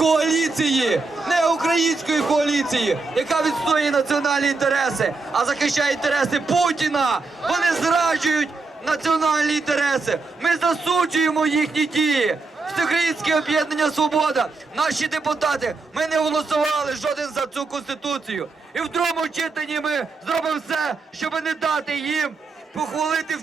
коаліції, не української коаліції, яка відстоює національні інтереси, а захищає інтереси Путіна. Вони зраджують національні інтереси. Ми засуджуємо їхні дії. Всеукраїнське об'єднання Свобода, наші депутати, ми не голосували жоден за цю конституцію. І в другому читанні ми зробимо все, щоб не дати їм похвалити в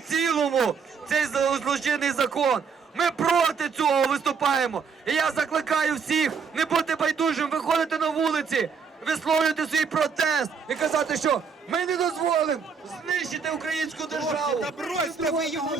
цілому цей злочинний закон. Ми проти цього виступаємо. І я закликаю всіх не бути байдужим, виходити на вулиці, висловлювати свій протест і казати, що ми не дозволимо знищити українську державу. Та бросьте ви його!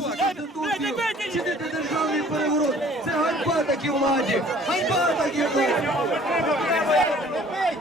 Чинити державний переворот. Це ганьба такій владі. Ганьба такій владі.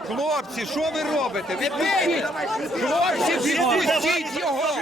Хлопці, що ви робите? Ви Відпустіть! Хлопці, відпустіть його!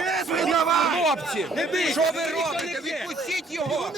Хлопці, що ви робите? Його!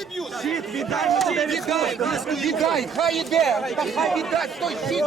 Віддай, віддай, віддай, хай іде! Та хай віддай, той щит!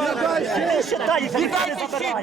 Віддайте щит!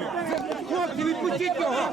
Хлопці, відпустіть його!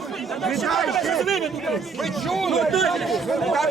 Ви чули? Та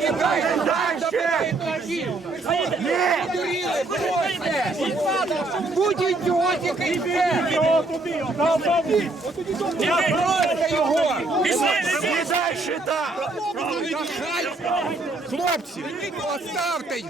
віддай, віддай, віддай той щит! Подуріли, бросьте! Будь ідіотик і йде! Бросьте його! Віддай щита! Та хай! Хлопці, оставте!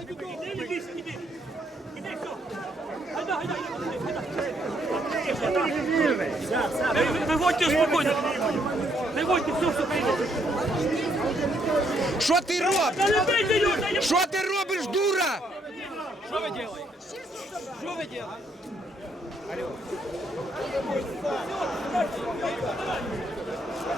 Виводьте спокійно. Виводьте все, все прийде. Що ти робиш? Та не бийте його, та не Що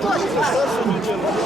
ти робиш, дура?